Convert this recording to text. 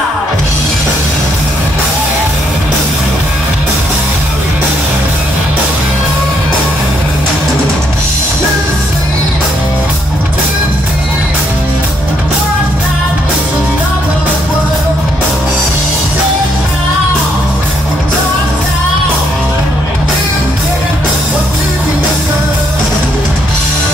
now.